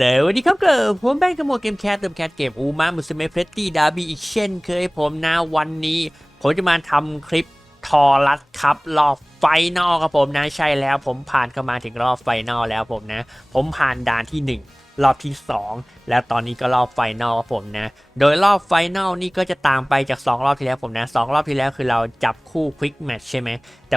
สวัสดีครับเกิดผมแบงค์กระโมวเกมแคสเติมแคสเกมอูมามุสเมเพรตตี้ดาร์บี้อีกเช่นเคยผมนะวันนี้ ผมจะมาทำคลิปทอรัสครับรอบไฟนอลครับผมนะใช่แล้วผมผ่านเข้ามาถึงรอบไฟนอลแล้วผมนะ ผมผ่านด่านที่ 1 รอบที่ 2 แล้วตอนนี้ก็รอบไฟนอลครับผมนะ โดยรอบไฟนอลนี่ก็จะตามไปจาก 2 รอบที่แล้วผมนะสองรอบที่แล้วคือเราจับคู่ควิกแมทใช่ไหม แต่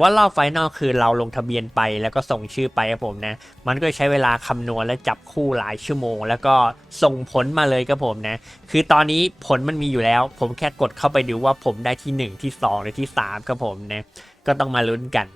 ว่ารอบไฟนอลคือเราลงทะเบียนไปแล้วก็ส่งชื่อไปครับผมนะ มันก็ใช้เวลาคำนวณและจับคู่หลายชั่วโมง แล้วก็ส่งผลมาเลยครับผมนะ คือตอนนี้ผลมันมีอยู่แล้ว ผมแค่กดเข้าไปดูว่าผมได้ที่ 1 ที่ 2 หรือที่3ครับผมนะ ก็ต้องมาลุ้นกัน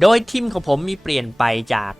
โดยทีมของผมมีเปลี่ยนไปจาก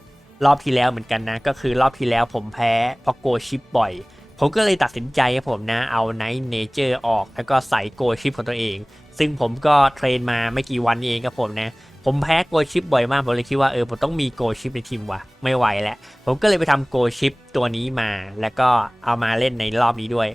รอบที่แล้วเหมือนกันนะ ก็คือรอบที่แล้วผมแพ้เพราะโกชิปบ่อย ผมก็เลยตัดสินใจครับผมนะเอาไนท์เนเจอร์ออก แล้วก็ใส่โกชิปของตัวเอง ซึ่งผมก็เทรนมาไม่กี่วันนี้เองครับผมนะผมแพ้โกชิปบ่อยมาก ผมเลยคิดว่าเออผมต้องมีโกชิปในทีมว่ะ ไม่ไหวแล้ว ผมก็เลยไปทำโกชิปตัวนี้มา แล้วก็เอามาเล่นในรอบนี้ด้วย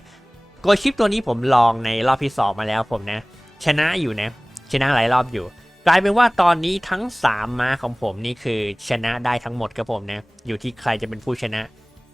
โกชิปตัวนี้ผมลองในรอบที่สองมาแล้วผมนะ ชนะอยู่นะ ชนะหลายรอบอยู่ กลายเป็นว่าตอนนี้ทั้ง 3 ม้าของผมนี่คือชนะได้ทั้งหมดครับผมนะ อยู่ที่ใครจะเป็นผู้ชนะ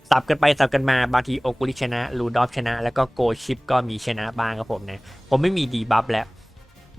สับกันไปสับกันมาบางทีโอกุลิชนะลูดอฟชนะ แล้วก็โกชิปก็มีชนะบ้างครับผมนะ ผมไม่มีดีบัฟแล้ว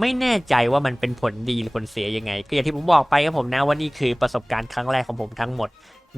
ไม่แน่ใจว่ามันเป็นผลดีหรือผลเสียยังไง ก็อย่างที่ผมบอกไปครับผมนะว่านี่คือประสบการณ์ครั้งแรกของผมทั้งหมด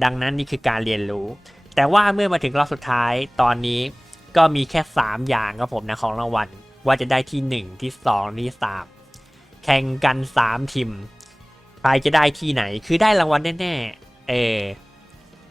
ดังนั้นนี่คือการเรียนรู้ แต่ว่าเมื่อมาถึงรอบสุดท้ายตอนนี้ก็มีแค่ 3 อย่างครับผมนะของรางวัลว่าจะได้ที่ 1 ที่ 2 ที่ 3 แข่งกัน 3 ทีมใครจะได้ที่ไหน คือได้รางวัลแน่ๆ เออ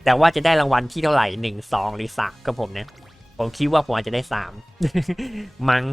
แต่ว่าจะได้รางวัลที่เท่าไหร่1 2หรือ3ก็ผมนะ ผมคิดว่าผมอาจจะได้3มั้ง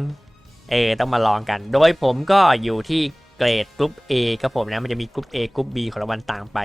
เออ ต้องมาลองกัน โดยผมก็อยู่ที่เกรดกรุ๊ป A ครับผมนะ มันจะมีกรุ๊ป A กรุ๊ป B ของรางวัลต่างไป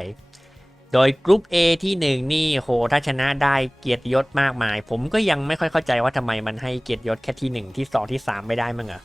โดยกรุ๊ป A ที่1นี่โหถ้าชนะได้เกียรติยศมากมาย ผมก็ยังไม่ค่อยเข้าใจว่าทำไมมันให้เกียรติยศแค่ที่ 1 ที่ 2 ที่ 3 ไม่ได้มั้งอะ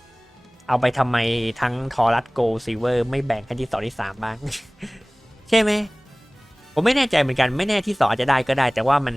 เอาไปทำไมทั้งทอรัสโกซิเวอร์ไม่แบ่งแค่ที่2ที่3บ้าง ใช่ไหม ผมไม่แน่ใจเหมือนกันไม่แน่ที่2อาจจะได้ก็ได้ แต่ว่ามัน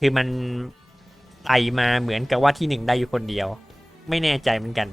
คือมันไต่มาเหมือนกับว่าที่1ได้อยู่คนเดียว ไม่แน่ใจเหมือนกัน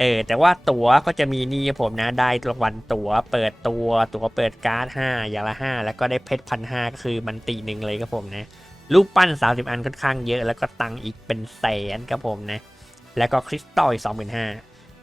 เออ แต่ว่าตั๋วก็จะมีนี่ครับผมนะได้รางวัลตั๋วเปิดตัวตั๋วเปิดการ์ดห้าอย่างละห้าแล้วก็ได้เพชรพันห้าก็คือมันตีหนึ่งเลยครับผมนะรูปปั้น 30 อันค่อนข้างเยอะ แล้วก็ตังอีกเป็นแสนครับผมนะ แล้วก็คริสตัลอีกสองหมื่นห้า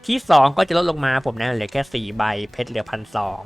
ที่ 2 ก็จะลดลงมาผมนะเหลือแค่4ใบเพชรเหลือพันสอง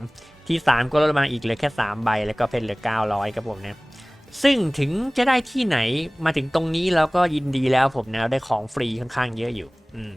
ที่ 3 ก็ลดลงมาอีกเหลือแค่ 3 ใบ แล้วก็เพชรเหลือ 900ครับผมนะซึ่งถึงจะได้ที่ไหนมาถึงตรงนี้แล้วก็ยินดีแล้วผมนะได้ของฟรีค่อนข้างเยอะอยู่อืม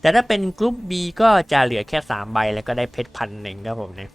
แต่ถ้าเป็นกรุ๊ป B ก็จะเหลือแค่ 3 ใบ แล้วก็ได้เพชรพันหนึ่งครับผมนะ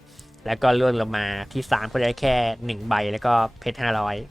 แล้วก็เลื่อนลงมาที่ 3 ก็ได้แค่ 1 ใบแล้วก็เพชร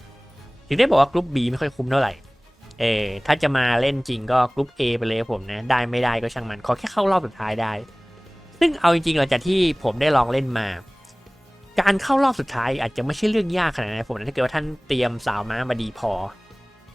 500 ถึงได้บอกว่ากรุ๊ป B ไม่ค่อยคุ้มเท่าไหร่ เออถ้าจะมาเล่นจริงก็กรุ๊ป A ไปเลยผมนะ ได้ไม่ได้ก็ช่างมันขอแค่เข้ารอบสุดท้ายได้ ซึ่งเอาจริงๆหลังจากที่ผมได้ลองเล่นมา การเข้ารอบสุดท้ายอาจจะไม่ใช่เรื่องยากขนาดนั้นผมนะถ้าเกิดว่าท่านเตรียมสาวม้ามาดีพอ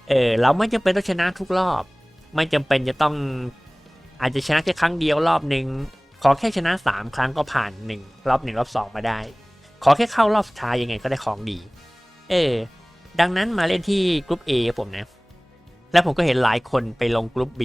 เออเราไม่จำเป็นต้องชนะทุกรอบ ไม่จำเป็นจะต้องอาจจะชนะแค่ครั้งเดียวรอบหนึ่งขอแค่ชนะ 3 ครั้งก็ผ่าน 1 รอบ 1 รอบ 2 มาได้ ขอแค่เข้ารอบสุดท้ายยังไงก็ได้ของดี เออ ดังนั้นมาเล่นที่กรุ๊ป A ครับผมนะ แล้วผมก็เห็นหลายคนไปลงกรุ๊ป B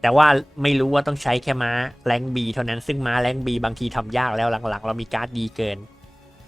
แต่ว่าไม่รู้ว่าต้องใช้แค่ม้าแรง B เท่านั้นซึ่งม้าแรง B บางทีทำยากแล้วหลังๆ เรามีการ์ดดีเกิน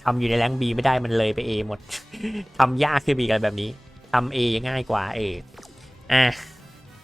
ทำอยู่ในแรง B ไม่ได้มันเลยไป A หมดทำยากขึ้นอีกอะไรแบบนี้ทำ A ง่ายกว่าเอออะ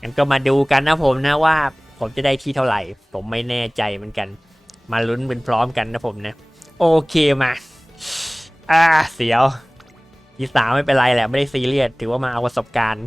งั้นก็มาดูกันนะผมนะว่าผมจะได้ที่เท่าไหร่ ผมไม่แน่ใจเหมือนกัน มาลุ้นเป็นพร้อมกันนะผมนะ โอเคมาอ่าเสียวที่สามไม่เป็นไรแหละไม่ได้ซีเรียสถือว่ามาเอาประสบการณ์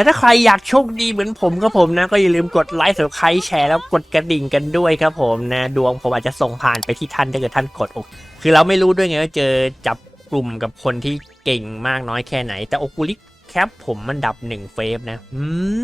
แต่ถ้าใครอยากโชคดีเหมือนผมครับผมนะ ก็อย่าลืมกดไลค์สับสไครแชร์แล้วกดกระดิ่งกันด้วยครับผมนะดวงผมอาจจะส่งผ่านไปที่ท่านถ้าเกิดท่านกดอกคือเราไม่รู้ด้วยไงว่าเจอจับกลุ่มกับคนที่เก่งมากน้อยแค่ไหน แต่โอคุลิแคปผมมันดับหนึ่งเฟฟนะอื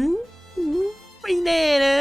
มไม่แน่นะ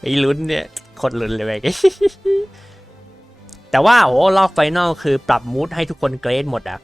ไอ้ลุ้นเนี่ยโคตรลุ้นเลยเว้ยแต่ว่าโอ้รอบไฟนอลคือปรับมูดให้ทุกคนเกรดหมดอะ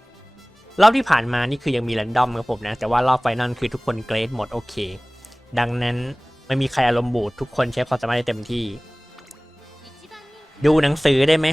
รอบที่ผ่านมานี่คือยังมีแรนดอมครับผมนะ แต่ว่ารอบไฟนอลคือทุกคนเกรดหมดโอเค ดังนั้นไม่มีใครอารมณ์บูดทุกคนใช้ความสามารถได้เต็มที่ ดูหนังสือได้ไหม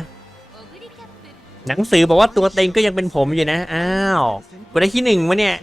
หนังสือบอกว่าตัวเต็งก็ยังเป็นผมอยู่นะ อ้าวกูได้ที่หนึ่งวะเนี่ย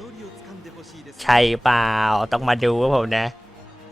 ใช่เปล่า ต้องมาดูครับผมนะ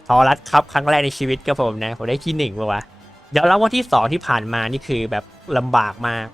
ทอรัสครับครั้งแรกในชีวิตครับผมนะ ผมได้ที่หนึ่งปะวะเดี๋ยวเล่าว่าที่สองที่ผ่านมานี่คือแบบลำบากมาก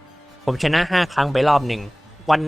ผมชนะห้าครั้งไปรอบหนึ่งวัน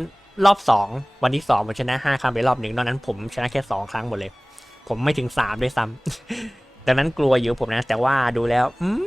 รอบสองวันที่สองผมชนะห้าครั้งไปรอบหนึ่งนอกนั้นผมชนะแค่สองครั้งหมดเลย ผมไม่ถึงสามด้วยซ้ำดังนั้นกลัวอยู่ผมนะ แต่ว่าดูแล้วอืม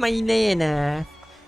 ไม่แน่นะ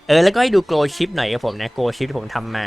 เออแล้วก็ให้ดูโกลชิปหน่อยครับผมนะโกลชิปที่ผมทำมา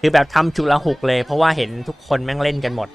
คือแบบทำชุละหกเลย เพราะว่าเห็นทุกคนแม่งเล่นกันหมด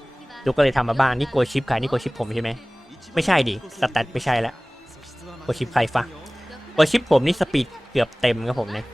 ดูก็เลยทำมาบ้างนี่โกลชิปใครนี่โกลชิปผมใช่ไหมไม่ใช่ดิสแตทไม่ใช่ละโกลชิปใครฟะโกลชิปผมนี่สปีดเกือบเต็มครับผมนะ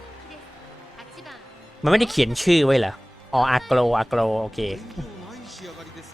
มันไม่ได้เขียนชื่อไว้เหรอ อ๋ออาโกลอาโกลโอเค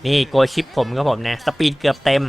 นี่โกชิปผมครับผมนะ สปีดเกือบเต็ม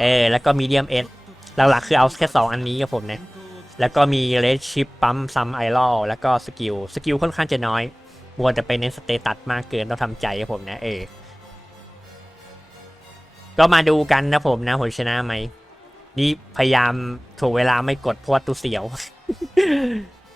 เออ แล้วก็มีเดียมเอสหลักๆคือเอาแค่สองอันนี้ครับผมนะ แล้วก็มีเลดชิปปั๊มซัมไอรอลแล้วก็สกิล สกิลค่อนข้างจะน้อยมัวแต่ไปเน้นสเตตัสมากเกินต้องทำใจครับผมนะ เออ ก็มาดูกันนะผมนะผมชนะไหม นี่พยายามถูกเวลาไม่กดเพราะว่าตัวเสียว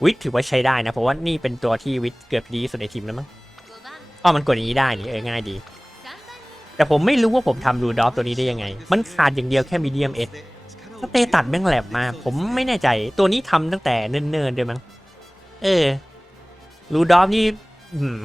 วิทถือว่าใช้ได้นะ เพราะว่านี่เป็นตัวที่วิทเกือบดีสุดในทีมแล้วมั้ง อ๋อมันกดอย่างนี้ได้นี่เออง่ายดี แต่ผมไม่รู้ว่าผมทำรูดอฟตัวนี้ได้ยังไง มันขาดอย่างเดียวแค่มีเดียมเอสสเตตัสแม่งแหลมมาก ผมไม่แน่ใจตัวนี้ทำตั้งแต่เนิ่นๆด้วยมั้งเออรูดอฟนี่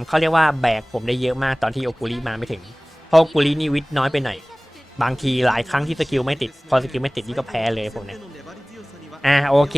เขาเรียกว่าแบกผมได้เยอะมากตอนที่โอกุริมาไม่ถึงเพราะโอกุรินี่วิทน้อยไปหน่อยบางทีหลายครั้งที่สกิลไม่ติด พอสกิลไม่ติดนี่ก็แพ้เลยผมเนี่ยอะโอเค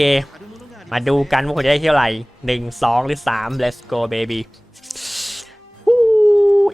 มาดูกันว่าผมจะได้เท่าไหร่หนึ่งสองหรือสาม let's go baby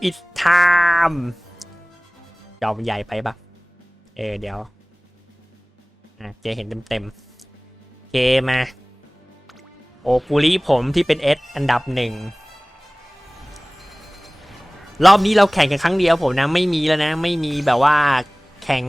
it's time จอมใหญ่ไปปะเออเดี๋ยวอะเจะเห็นเต็มๆเคมาโอปุริผมที่เป็นเอสอันดับหนึ่งรอบนี้เราแข่งกันครั้งเดียวผมนะไม่มีแล้วนะ ไม่มีแบบว่าแข่ง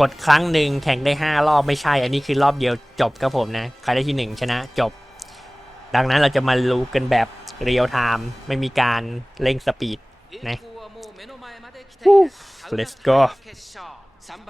กดครั้งหนึ่งแข่งได้ห้ารอบไม่ใช่ อันนี้คือรอบเดียวจบครับผมนะ ใครได้ที่หนึ่งชนะจบ ดังนั้นเราจะมารู้กันแบบเรียลไทม์ไม่มีการเร่งสปีด ね Let's go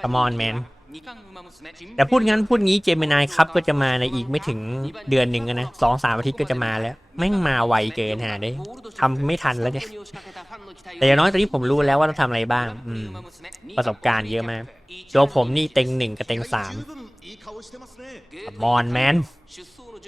Come on man แต่พูดงั้นพูดงี้เจมินายครับก็จะมาในอีกไม่ถึงเดือนหนึ่งอะนะสองสามอาทิตย์ก็จะมาแล้ว แม่งมาไวเกินหาได้ทำไม่ทันแล้วเนี่ย แต่อย่างน้อยตอนนี้ผมรู้แล้วว่าต้องทำอะไรบ้าง อืม ประสบการณ์เยอะมากตัวผมนี่เต็งหนึ่งกับเต็งสาม Come on man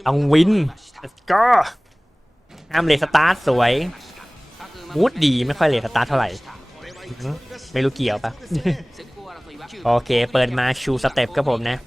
ต้องวิน Let's go ห้ามเลสตาร์ทสวย มูดดีไม่ค่อยเลสตาร์ทเท่าไหร่ ไม่รู้เกี่ยวปะโอเค เปิดมาชูสเต็ปครับผมนะ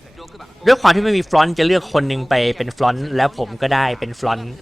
ด้วยความที่ไม่มีฟรอนต์จะเลือกคนหนึ่งไปเป็นฟรอนต์แล้วผมก็ได้เป็นฟรอนต์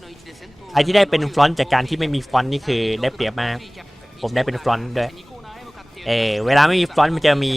ไอที่ได้เป็นฟรอนต์จากการที่ไม่มีฟรอนต์นี่คือได้เปรียบมาก ผมได้เป็นฟรอนต์ด้วยเออเวลาไม่มีฟรอนต์มันจะมี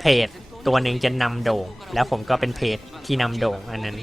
เพจตัวหนึ่งจะนำโด่ง แล้วผมก็เป็นเพจที่นำโด่งอันนั้น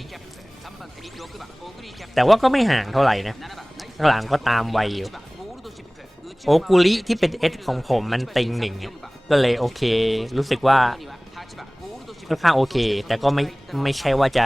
แต่ว่าก็ไม่ห่างเท่าไหร่นะข้างหลังก็ตามไวอยู่ โอกุริที่เป็นเอสของผมมันติงหนึ่งก็เลยโอเค รู้สึกว่าค่อนข้างโอเค แต่ก็ไม่ไม่ใช่ว่าจะ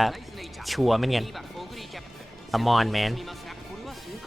ชัวร์ไม่เงี้ยอมอนแมน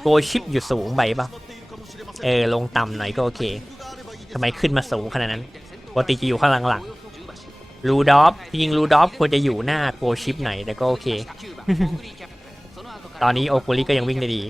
โกชิปอยู่สูงไปปะเออ ลงต่ำหน่อยก็โอเคทำไมขึ้นมาสูงขนาดนั้นปกติจะอยู่ข้างหลังๆรูดอฟจริงรูดอฟควรจะอยู่หน้าโกชิปหน่อยแต่ก็โอเค ตอนนี้โอกุริก็ยังวิ่งได้ดี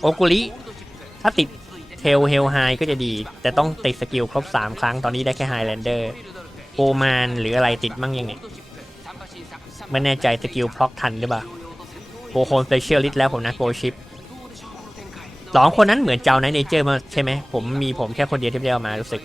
โอกุริถ้าติด เทลเฮลไฮก็จะดี แต่ต้องติดสกิลครบ 3 ครั้งตอนนี้ได้แค่ไฮแลนเดอร์โกมานหรืออะไรติดมั่งยังไงไม่แน่ใจสกิลพล็อกทันหรือเปล่าโกโคนสเปเชียลิสต์แล้วผมนะโกชิปสองคนนั้นเหมือนเจ้าไนเนเจอร์มาใช่ไหมผมมีผมแค่คนเดียวที่ไม่ได้เอามารู้สึก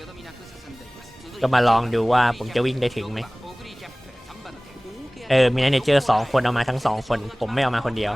ก็มาลองดูว่าผมจะวิ่งได้ถึงไหมเออมีไนเนเจอร์สองคนเอามาทั้งสองคน ผมไม่เอามาคนเดียว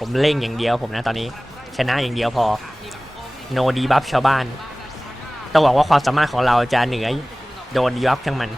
ผมเล่งอย่างเดียวผมนะตอนนี้ ชนะอย่างเดียวพอ โนดีบัฟชาวบ้าน ต้องหวังว่าความสามารถของเราจะเหนือโดนดีบัฟช่างมัน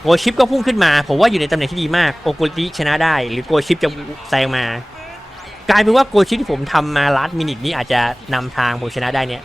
โกชิปก็พุ่งขึ้นมา ผมว่าอยู่ในตำแหน่งที่ดีมาก โอกุริชนะได้ หรือโกชิปจะแซงมา กลายเป็นว่าโกชิปที่ผมทำมาลัดมินิทนี้อาจจะนำทางผมชนะได้เนี่ย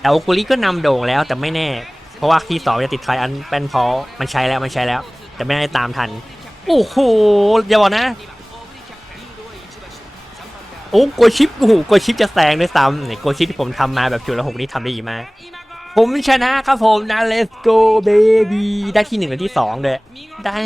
แต่โอกุริก็นำโด่งแล้วแต่ไม่แน่ เพราะว่าที่สองจะติดไทรอันเป็นพอมันใช้แล้วมันใช้แล้ว แต่ไม่ได้ตามทัน โอ้โหอย่าบอกนะ โอ้โกชิปโอ้โหโกชิปจะแซงด้วยซ้ำเนี่ยโกชิปที่ผมทำมาแบบจุดละหกนี่ทำได้ดีมาก ผมชนะครับผมนะ let's go baby ได้ที่หนึ่งและที่สองเลยได้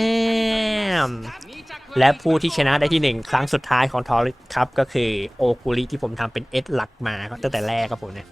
และผู้ที่ชนะได้ที่หนึ่งครั้งสุดท้ายของทอริครับก็คือโอคุริที่ผมทำเป็นเอสหลักมาตั้งแต่แรกครับผมเนี่ย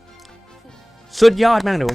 สุดยอดมากหนู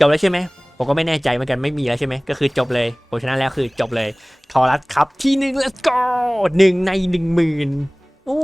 จบแล้วใช่ไหมผมก็ไม่แน่ใจเหมือนกันไม่มีแล้วใช่ไหมก็คือจบเลยผมชนะแล้วคือจบเลยทอรัสครับที่หนึ่ง let's go หนึ่งในหนึ่งหมื่น โอ้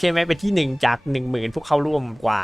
ใช่ไหมเป็นที่หนึ่งจากหนึ่งหมื่นพวกเขาร่วมกว่า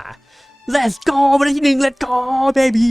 let's go มาได้ที่หนึ่ง let's go baby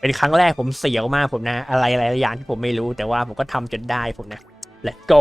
เป็นครั้งแรกผมเสียวมากผมนะ อะไรหลายอย่างที่ผมไม่รู้แต่ว่าผมก็ทำจนได้ผมนะ let's go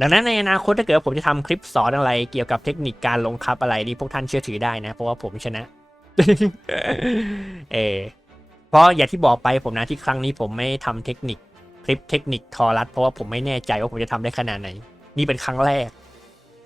ดังนั้นในอนาคตถ้าเกิดผมจะทำคลิปสอนอะไรเกี่ยวกับเทคนิคการลงครับอะไรนี่พวกท่านเชื่อถือได้นะ เพราะว่าผมชนะ เออเพราะอย่างที่บอกไปผมนะที่ครั้งนี้ผมไม่ทำเทคนิค คลิปเทคนิคทอรัสเพราะว่าผมไม่แน่ใจว่าผมจะทำได้ขนาดไหน นี่เป็นครั้งแรก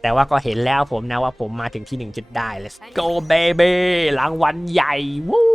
แต่ว่าก็เห็นแล้วผมนะว่าผมมาถึงที่หนึ่งจุดได้ let's go baby รางวัลใหญ่วู้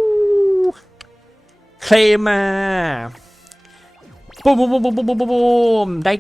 เคลมมาปุ๊บปุ๊บปุ๊บปุ๊บปุ๊บปุ๊บได้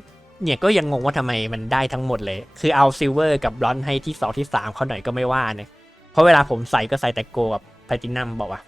เนี่ยก็ยังงงว่าทำไมมันได้ทั้งหมดเลย คือเอาซิลเวอร์กับบรอนให้ที่สองที่สามเขาหน่อยก็ไม่ว่านะเพราะเวลาผมใส่ก็ใส่แต่โกกับแพลตินัมบอกว่า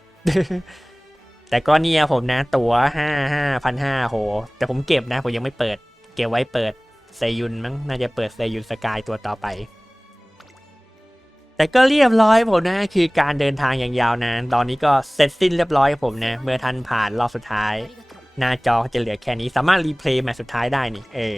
แต่ก็เนี่ยผมนะ ตัวห้าห้าพันห้าโห แต่ผมเก็บนะ ผมยังไม่เปิด เก็บไว้เปิดเซยุนมั้งน่าจะเปิดเซยุนสกายตัวต่อไป แต่ก็เรียบร้อยผมนะ คือการเดินทางอย่างยาวนาน ตอนนี้ก็เสร็จสิ้นเรียบร้อยผมนะ เมื่อท่านผ่านรอบสุดท้าย หน้าจอจะเหลือแค่นี้สามารถรีเพลย์แมตช์สุดท้ายได้นี่เออ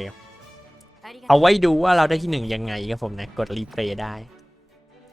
เอาไว้ดูว่าเราได้ที่หนึ่งยังไงครับผมนะ กดรีเพลย์ได้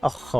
โอ้โห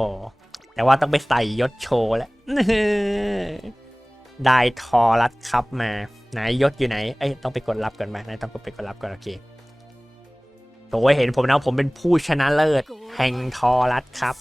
แต่ว่าต้องไปใส่ยศโชว์แล้ว ได้ทอรัดครับมาไหนยศอยู่ไหน เอ้ยต้องไปกดรับก่อนไหมนายต้องไปกดรับก่อนโอเคโอ้ยเห็นผมนะผมเป็นผู้ชนะเลิศ แห่งทอรัดครับ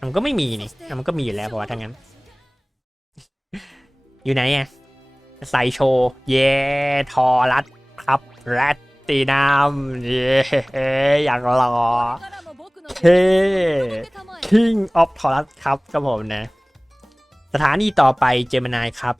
มันก็ไม่มีนี่ มันก็มีอยู่แล้วเพราะว่าทั้งนั้น อยู่ไหนอะใส่โชว์ เย่ทอรัดครับแรตตินัมเย่อย่างหล่อเท่ King of t o r u s ครับครับผมนะ ถานีต่อไปเจมินายครับ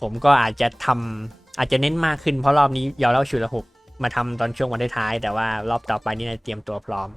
ผมก็อาจจะทำอาจจะเน้นมากขึ้นเพราะรอบนี้ยาวเล่าชุลหุกมาทำตอนช่วงวันท้าย แต่ว่ารอบต่อไปนี่นายเตรียมตัวพร้อม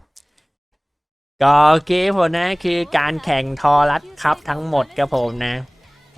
ก็โอเคผมนะคือการแข่งทอรัสครับทั้งหมดครับผมนะ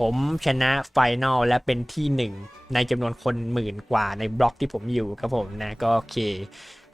ผมชนะไฟนอลและเป็นที่หนึ่งในจำนวนคนหมื่นกว่าในบล็อกที่ผมอยู่ครับผมนะ ก็โอเค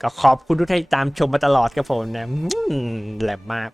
ก็ขอบคุณทุกท่านตามชมมาตลอดครับผมนะแหลมมาก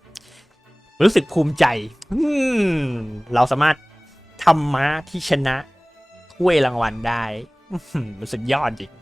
รู้สึกภูมิใจเราสามารถทำม้าที่ชนะถ้วยรางวัลได้มันสุดยอดจริง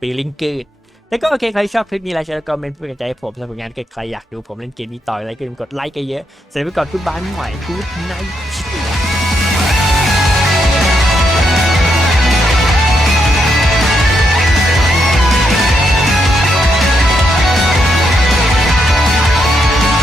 ปีลิงเกิดแล้วก็โอเคใครชอบคลิปนี้แล้วก็เมนต์เพื่อใจให้ผมสำหรับผลงานเกิดใครอยากดูผมเล่นเกมนี้ต่ออะไรก็อย่าลืมกดไลค์กันเยอะเสร็จไปก่อนคุณบ้านหน่อยคุณไนท์